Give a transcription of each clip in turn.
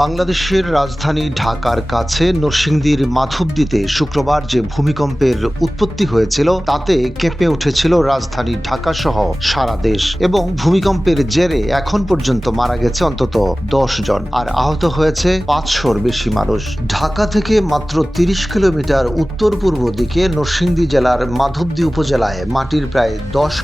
বাংলাদেশের রাজধানী ঢাকার কাছে নরসিংদীর মাধবদীতে শুক্রবার যে ভূমিকম্পের উৎপত্তি হয়েছিল, তাতে কেঁপে উঠেছিল রাজধানী ঢাকা সহ সারা দেশ এবং ভূমিকম্পের জেরে এখন পর্যন্ত মারা গেছে অন্তত দশ জন আর আহত হয়েছে পাঁচশোর বেশি মানুষ। ঢাকা থেকে মাত্র তিরিশ কিলোমিটার উত্তর পূর্ব দিকে নরসিংদী জেলার মাধবদী উপজেলায় মাটির প্রায় দশ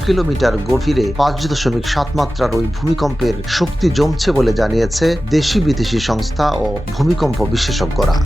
কিলোমিটার গভীরে পাঁচ দশমিক সাত মাত্রার ওই ভূমিকম্পের শক্তি জমছে বলে জানিয়েছে দেশি বিদেশি সংস্থা। ও ভূমিকম্প বিশেষজ্ঞরা।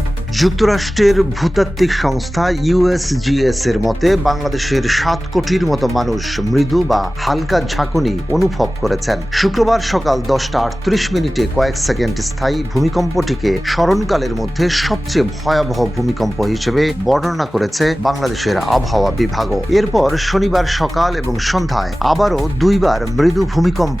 যুক্তরাষ্ট্রের ভূতাত্ত্বিক সংস্থা ইউএসজিএস এর মতে বাংলাদেশের সাত কোটির মতো মানুষ মৃদু বা হালকা ঝাঁকুনি অনুভব করেছেন। শুক্রবার সকাল দশটা আটত্রিশ মিনিটে কয়েক সেকেন্ড স্থায়ী ভূমিকম্পটিকে স্মরণকালের মধ্যে সবচেয়ে ভয়াবহ ভূমিকম্প হিসেবে বর্ণনা করেছে বাংলাদেশের আবহাওয়া বিভাগও। এরপর শনিবার সকাল এবং সন্ধ্যায় আবারও দুইবার মৃদু ভূমিকম্প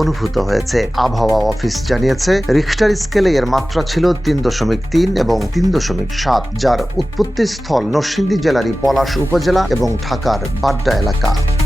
অনুভূত হয়েছে। আবহাওয়া অফিস জানিয়েছে রিক্টার স্কেলে এর মাত্রা ছিল তিন দশমিক তিন এবং তিন দশমিক সাত যার উৎপত্তি স্থল নরসিংদী জেলারই পলাশ উপজেলা এবং ঢাকার বাড্ডা এলাকা।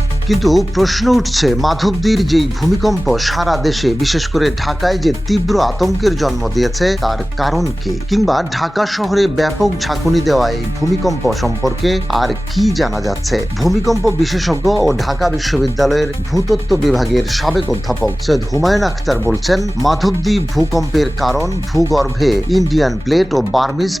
কিন্তু প্রশ্ন উঠছে, মাধবদীর যেই ভূমিকম্প সারা দেশে, বিশেষ করে ঢাকায় যে তীব্র আতঙ্কের জন্ম দিয়েছে, তার কারণ কি? কিংবা ঢাকা শহরে ব্যাপক ঝাঁকুনি দেওয়া এই ভূমিকম্প সম্পর্কে আর কি জানা যাচ্ছে? ভূমিকম্প বিশেষজ্ঞ ও ঢাকা বিশ্ববিদ্যালয়ের ভূতত্ত্ব বিভাগের সাবেক অধ্যাপক সৈয়দ হুমায়ুন আখতার বলছেন, মাধবদী ভূকম্পের কারণ ভূগর্ভে ইন্ডিয়ান প্লেট ও বার্মিজ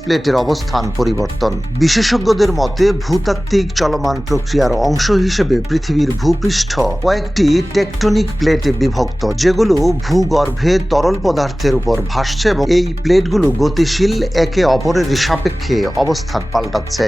প্লেটের অবস্থান পরিবর্তন। বিশেষজ্ঞদের মতে, ভূতাত্ত্বিক চলমান প্রক্রিয়ার অংশ হিসেবে পৃথিবীর ভূপৃষ্ঠ। কয়েকটি টেকটনিক প্লেটে বিভক্ত, যেগুলো ভূগর্ভে তরল পদার্থের উপর ভাসছে এবং এই প্লেটগুলো গতিশীল, একে অপরের সাপেক্ষে অবস্থান পাল্টাচ্ছে।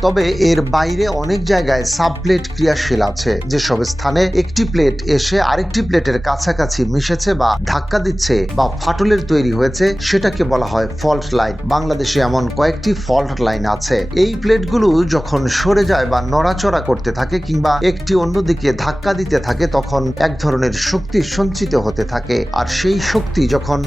তবে এর বাইরে অনেক জায়গায় সাব প্লেট ক্রিয়াশীল আছে। যেসব স্থানে একটি প্লেট এসে আরেকটি প্লেটের কাছাকাছি মিশেছে বা ধাক্কা দিচ্ছে বা ফাটলের তৈরি হয়েছে, সেটাকে বলা হয় ফল্ট লাইন। বাংলাদেশে এমন কয়েকটি ফল্ট লাইন আছে। এই প্লেটগুলো যখন সরে যায় বা নড়াচড়া করতে থাকে কিংবা একটি অন্যদিকে ধাক্কা দিতে থাকে, তখন এক ধরনের শক্তি সঞ্চিত হতে থাকে। আর সেই শক্তি যখন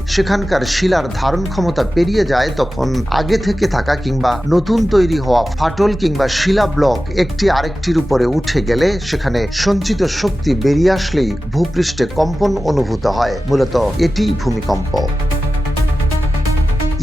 সেখানকার শিলার ধারণ ক্ষমতা পেরিয়ে যায়, তখন আগে থেকে থাকা কিংবা নতুন তৈরি হওয়া ফাটল কিংবা শিলা ব্লক একটি আরেকটির উপরে উঠে গেলে সেখানে সঞ্চিত শক্তি বেরিয়ে আসলেই ভূপৃষ্ঠে কম্পন অনুভূত হয়। মূলত এটি ভূমিকম্প।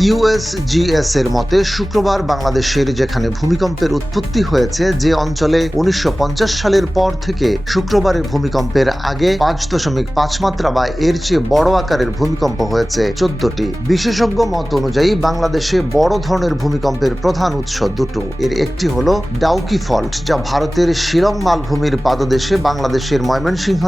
ইউএসজিএস এর মতে, শুক্রবার বাংলাদেশের যেখানে ভূমিকম্পের উৎপত্তি হয়েছে, যে অঞ্চলে উনিশশো পঞ্চাশ সালের পর থেকে শুক্রবারের ভূমিকম্পের আগে পাঁচ দশমিক পাঁচ মাত্রা বা এর চেয়ে বড় আকারের ভূমিকম্প হয়েছে চোদ্দটি। বিশেষজ্ঞ মত অনুযায়ী, বাংলাদেশে বড় ধরনের ভূমিকম্পের প্রধান উৎস দুটো। এর একটি হলো ডাউকি ফল্ট, যা ভারতের শিলং মালভূমির পাদদেশে বাংলাদেশের ময়মনসিংহ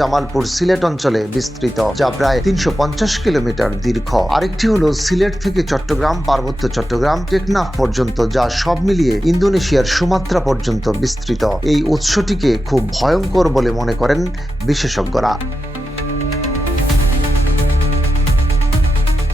জামালপুর সিলেট অঞ্চলে বিস্তৃত, যা প্রায় তিনশো পঞ্চাশ কিলোমিটার দীর্ঘ। আরেকটি হলো সিলেট থেকে চট্টগ্রাম পার্বত্য চট্টগ্রাম, টেকনাফ পর্যন্ত, যা সব মিলিয়ে ইন্দোনেশিয়ার সুমাত্রা পর্যন্ত বিস্তৃত। এই উৎসটিকে খুব ভয়ঙ্কর বলে মনে করেন বিশেষজ্ঞরা।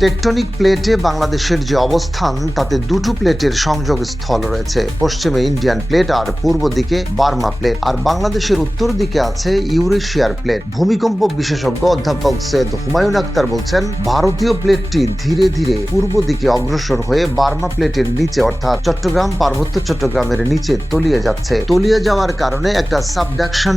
টেকটনিক প্লেটে বাংলাদেশের যে অবস্থান, তাতে দুটো প্লেটের সংযোগ স্থল রয়েছে। পশ্চিমে ইন্ডিয়ান প্লেট আর পূর্ব দিকে বার্মা প্লেট। আর বাংলাদেশের উত্তর দিকে আছে ইউরেশিয়ার প্লেট। ভূমিকম্প বিশেষজ্ঞ অধ্যাপক সৈয়দ হুমায়ুন আক্তার বলছেন, ভারতীয় প্লেটটি ধীরে ধীরে পূর্ব দিকে অগ্রসর হয়ে বার্মা প্লেটের নিচে, অর্থাৎ চট্টগ্রাম, পার্বত্য চট্টগ্রামের নিচে তলিয়ে যাচ্ছে। তলিয়ে যাওয়ার কারণে একটা সাবডাকশন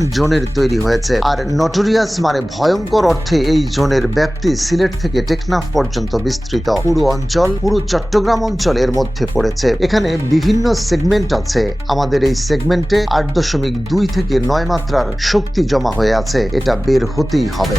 জোনের তৈরি হয়েছে। আর নটোরিয়াস মানে ভয়ঙ্কর অর্থে এই জোনের ব্যাপ্তি সিলেট থেকে টেকনাফ পর্যন্ত পর্যন্ত বিস্তৃত। পুরো অঞ্চল, পুরো চট্টগ্রাম অঞ্চল এর মধ্যে পড়েছে। এখানে বিভিন্ন সেগমেন্ট আছে। আমাদের এই সেগমেন্টে আট দশমিক দুই থেকে নয় মাত্রার শক্তি জমা হয়ে আছে। এটা বের হতেই হবে।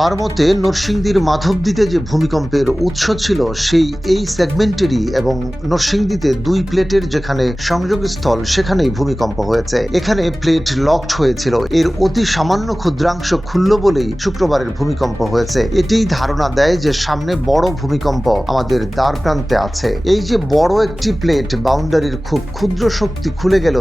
তার মতে নরসিংদীর মাধবদীতে যে ভূমিকম্পের উৎস ছিল, সেই এই সেগমেন্টেরই এবং নরসিংদীতে দুই প্লেটের যেখানে সংযোগস্থল, সেখানেই ভূমিকম্প হয়েছে। এখানে প্লেট লকড হয়েছিল। এর অতি সামান্য ক্ষুদ্রাংশ খুলল বলেই শুক্রবারের ভূমিকম্প হয়েছে। এটিই ধারণা দেয় যে সামনে বড় ভূমিকম্প আমাদের দ্বার প্রান্তে আছে। এই যে বড় একটি প্লেট বাউন্ডারির খুব ক্ষুদ্র শক্তি খুলে গেল,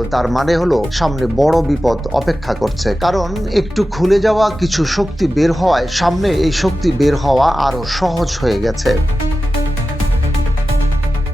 তার মানে হলো সামনে বড় বিপদ অপেক্ষা করছে। কারণ একটু খুলে যাওয়া কিছু শক্তি বের হওয়ায় সামনে এই শক্তি বের হওয়া আরও সহজ হয়ে গেছে।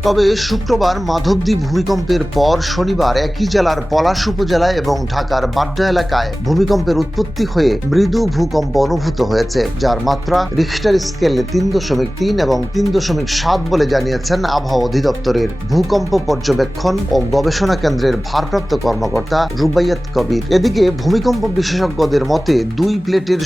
তবে শুক্রবার মাধবদী ভূমিকম্পের পর শনিবার একই জেলার পলাশ উপজেলা এবং ঢাকার বাড্ডা এলাকায় ভূমিকম্পের উৎপত্তি হয়ে মৃদু ভূকম্প অনুভূত হয়েছে, যার মাত্রা রিখটার স্কেলে তিন দশমিক তিন এবং তিন দশমিক সাত বলে জানিয়েছেন আবহাওয়া অধিদপ্তরের ভূকম্প পর্যবেক্ষণ ও গবেষণা কেন্দ্রের ভারপ্রাপ্ত কর্মকর্তা রুবাইয়াত কবির। এদিকে ভূমিকম্প বিশেষজ্ঞদের মতে, দুই প্লেটের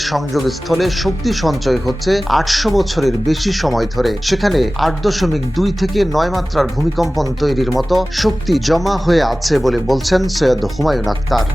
সংযোগস্থলে শক্তি সঞ্চয় হচ্ছে আটশো বছরের বেশি সময় ধরে, সেখানে আট দশমিক দুই থেকে নয় মাত্রার ভূমিকম্পন তৈরির মতো শক্তি জমা হয়ে আছে বলে বলছেন সৈয়দ হুমায়ুন আক্তার।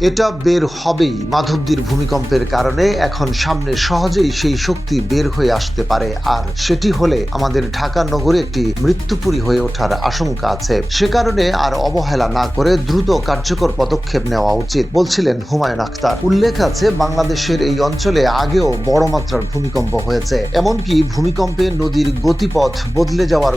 এটা বের হবেই মাধবদীর ভূমিকম্পের কারণে। এখন সামনে সহজেই সেই শক্তি বের হয়ে আসতে পারে। আর সেটি হলে আমাদের ঢাকা নগরে একটি মৃত্যুপুরী হয়ে ওঠার আশঙ্কা আছে। সে কারণে আর অবহেলা না করে দ্রুত কার্যকর পদক্ষেপ নেওয়া উচিত, বলছিলেন হুমায়ুন আখতার। উল্লেখ আছে, বাংলাদেশের এই অঞ্চলে আগেও বড় মাত্রার ভূমিকম্প হয়েছে। এমনকি ভূমিকম্পে নদীর গতিপথ বদলে যাওয়ার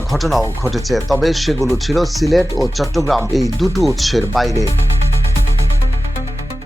ঘটনাও ঘটেছে। তবে সেগুলো ছিল সিলেট ও চট্টগ্রাম, এই দুটো উৎসের বাইরে।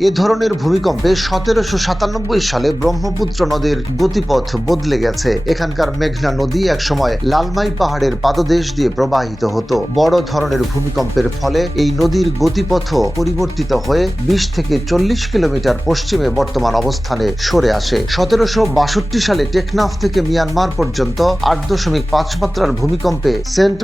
এ ধরনের ভূমিকম্পে সতেরোশো সাতানব্বই সালে ব্রহ্মপুত্র নদীর গতিপথ বদলে গেছে। এখানকার মেঘনা নদী একসময় লালমাই পাহাড়ের পাদদেশ দিয়ে প্রবাহিত হতো। বড় ধরনের ভূমিকম্পের ফলে এই নদীর গতিপথ পরিবর্তিত হয়ে বিশ থেকে চল্লিশ কিলোমিটার পশ্চিমে বর্তমান অবস্থানে সরে আসে। সতেরোশো বাষট্টি সালে টেকনাফ থেকে মিয়ানমার পর্যন্ত আট দশমিক পাঁচ মাত্রার ভূমিকম্পে সেন্ট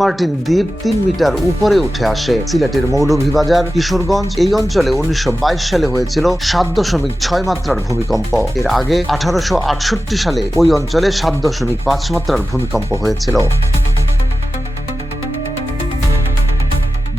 মার্টিন দ্বীপ তিন মিটার উপরে উঠে আসে। সিলেটের মৌলভীবাজার, কিশোরগঞ্জ এই অঞ্চলে উনিশশো বাইশ সালে হয়েছিল সাত দশমিক ছয় মাত্রার ভূমিকম্প। এর আগে আঠারোশো আটষট্টি সালে ওই অঞ্চলে সাত দশমিক পাঁচ মাত্রার ভূমিকম্প হয়েছিল।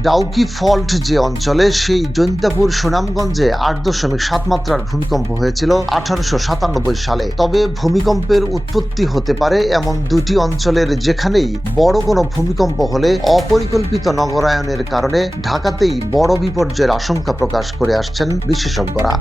ডাউকি ফল্ট যে অঞ্চলে, সেই জৈন্তাপুর সুনামগঞ্জে আট দশমিক সাত মাত্রার ভূমিকম্প হয়েছিল আঠারোশো সাতানব্বই সালে। তবে ভূমিকম্পের উৎপত্তি হতে পারে এমন দুটি অঞ্চলের যেখানেই বড় কোনো ভূমিকম্প হলে অপরিকল্পিত নগরায়নের কারণে ঢাকাতেই বড় বিপর্যয়ের আশঙ্কা প্রকাশ করে আসছেন বিশেষজ্ঞরা।